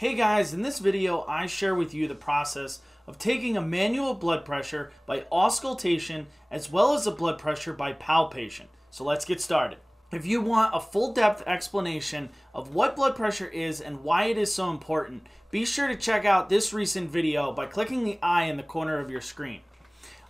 Hey guys, in this video I share with you the process of taking a manual blood pressure by auscultation as well as a blood pressure by palpation. So let's get started. If you want a full depth explanation of what blood pressure is and why it is so important, be sure to check out this recent video by clicking the eye in the corner of your screen.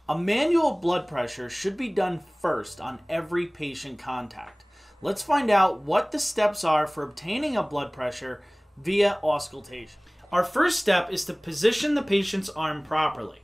A manual blood pressure should be done first on every patient contact. Let's find out what the steps are for obtaining a blood pressure via auscultation. Our first step is to position the patient's arm properly.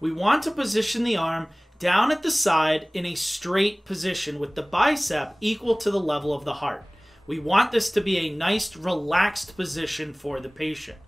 We want to position the arm down at the side in a straight position with the bicep equal to the level of the heart. We want this to be a nice relaxed position for the patient.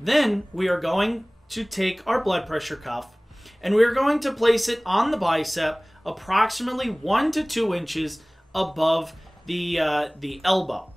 Then we are going to take our blood pressure cuff and we are going to place it on the bicep approximately one to two inches above the, uh, the elbow.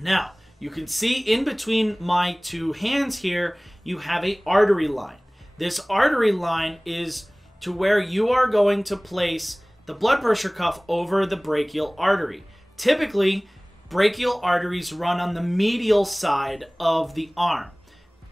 Now, you can see in between my two hands here, you have a artery line. This artery line is to where you are going to place the blood pressure cuff over the brachial artery. Typically, brachial arteries run on the medial side of the arm.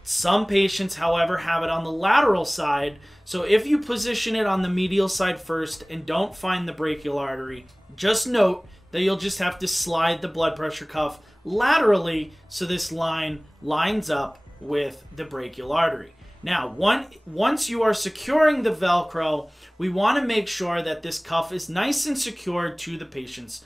Some patients, however, have it on the lateral side. So if you position it on the medial side first and don't find the brachial artery, just note that you'll just have to slide the blood pressure cuff laterally so this line lines up with the brachial artery. Now, one, once you are securing the Velcro, we want to make sure that this cuff is nice and secured to the patient's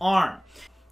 arm.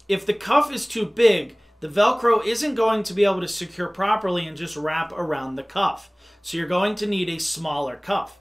If the cuff is too big, the Velcro isn't going to be able to secure properly and just wrap around the cuff. So you're going to need a smaller cuff.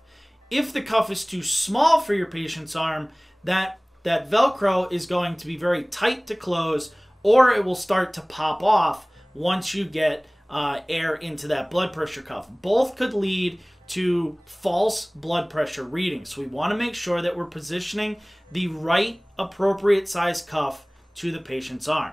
If the cuff is too small for your patient's arm, that, that Velcro is going to be very tight to close, or it will start to pop off once you get uh, air into that blood pressure cuff. Both could lead to false blood pressure readings. So we want to make sure that we're positioning the right appropriate size cuff to the patient's arm.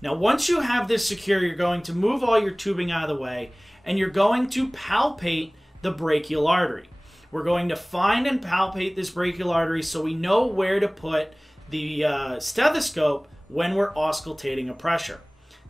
Now, once you have this secure, you're going to move all your tubing out of the way and you're going to palpate the brachial artery. We're going to find and palpate this brachial artery so we know where to put the uh, stethoscope when we're auscultating a pressure.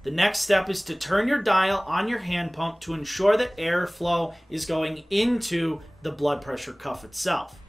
The next step is to turn your dial on your hand pump to ensure that airflow is going into the blood pressure cuff itself.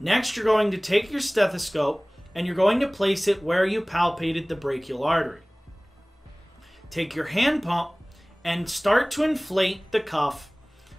Next, you're going to take your stethoscope and you're going to place it where you palpated the brachial artery. Take your hand pump and start to inflate the cuff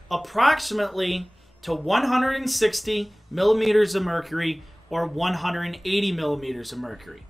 approximately to 160 millimeters of mercury or 180 millimeters of mercury.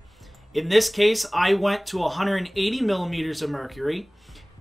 In this case, I went to 180 millimeters of mercury.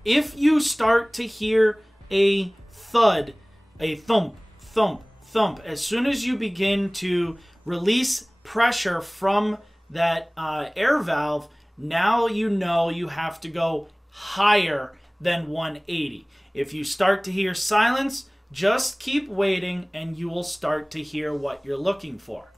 If you start to hear a thud, a thump, thump, thump, as soon as you begin to release pressure from that uh, air valve, now you know you have to go higher than 180. If you start to hear silence, just keep waiting and you will start to hear what you're looking for.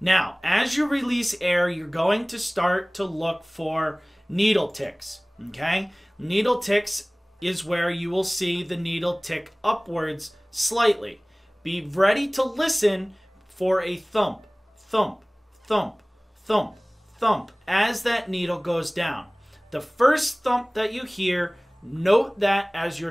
Now, as you release air, you're going to start to look for needle ticks. Okay? Needle ticks is where you will see the needle tick upwards slightly. Be ready to listen for a thump, thump, thump, thump, thump as that needle goes down. The first thump that you hear, note that as your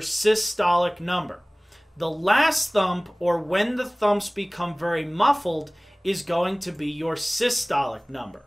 systolic number. The last thump, or when the thumps become very muffled, is going to be your systolic number.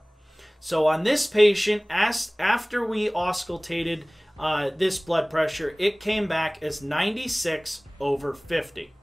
So on this patient, as, after we auscultated uh, this blood pressure, it came back as 96 over 50.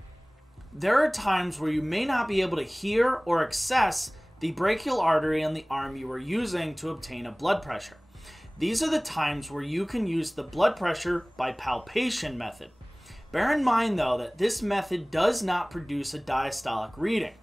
There are times where you may not be able to hear or access the brachial artery on the arm you are using to obtain a blood pressure. These are the times where you can use the blood pressure by palpation method. Bear in mind though that this method does not produce a diastolic reading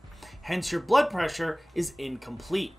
hence your blood pressure is incomplete.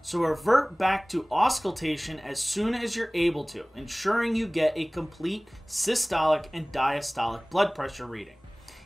So revert back to auscultation as soon as you're able to, ensuring you get a complete systolic and diastolic blood pressure reading.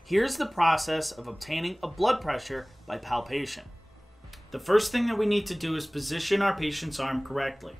Here's the process of obtaining a blood pressure by palpation. The first thing that we need to do is position our patient's arm correctly.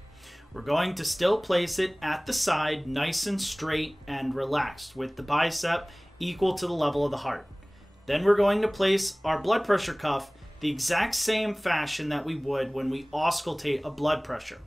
We're going to still place it at the side, nice and straight and relaxed, with the bicep equal to the level of the heart. Then we're going to place our blood pressure cuff the exact same fashion that we would when we auscultate a blood pressure.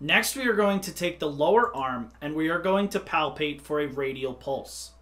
Next, we are going to take the lower arm and we are going to palpate for a radial pulse.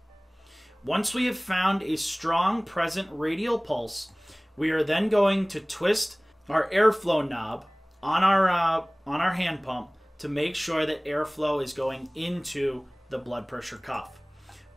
Once we have found a strong present radial pulse, we are then going to twist our airflow knob on our uh, on our hand pump to make sure that airflow is going into the blood pressure cuff.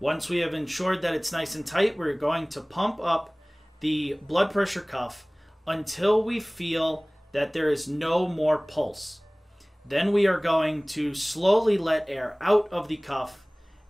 Once we have ensured that it's nice and tight, we're going to pump up the blood pressure cuff until we feel that there is no more pulse. Then we are going to slowly let air out of the cuff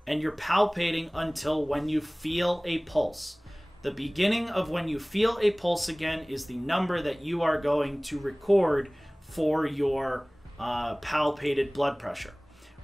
and you're palpating until when you feel a pulse. The beginning of when you feel a pulse again is the number that you are going to record for your uh, palpated blood pressure.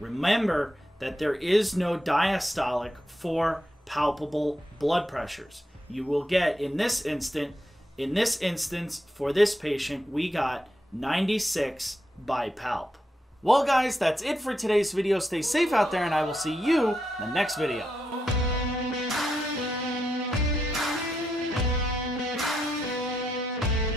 Remember that there is no diastolic for palpable blood pressures. You will get in this instant, in this instance for this patient, we got 96 by palp. Well, guys, that's it for today's video. Stay safe out there, and I will see you in the next video.